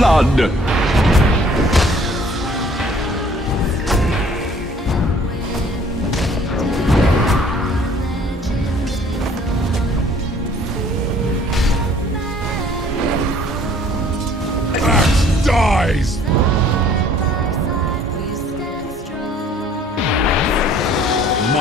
blood!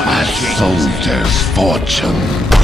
Axe soldier's fortune.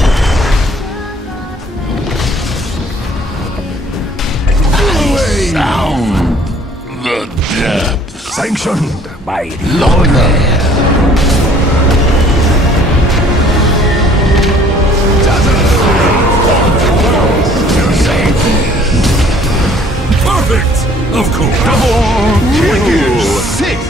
Sound the depths. Sanctioned by Look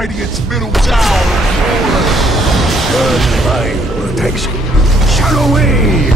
Radiant's middle tower! my protection. Shadow wave!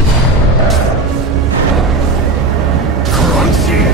Crunchy!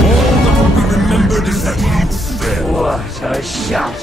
All that will be remembered is that you fell. What a shot!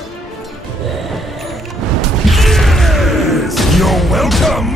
You're welcome!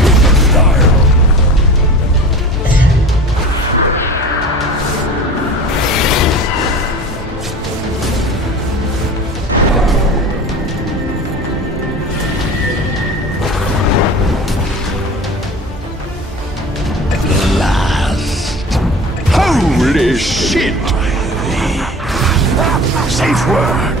Safe word!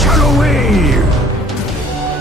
Shadow wave!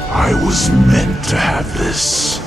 I was meant to have this.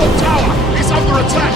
Top tower is under attack!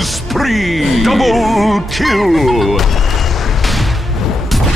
Spree! Double kill!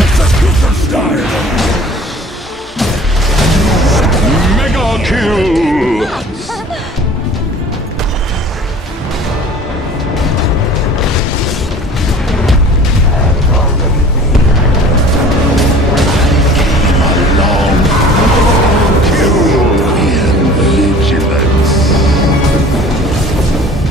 Execution style! Kill!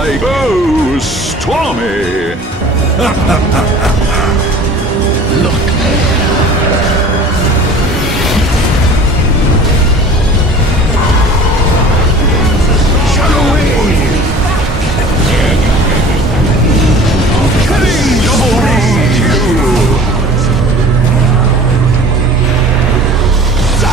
like, oh, Stormy! Look there! Shadow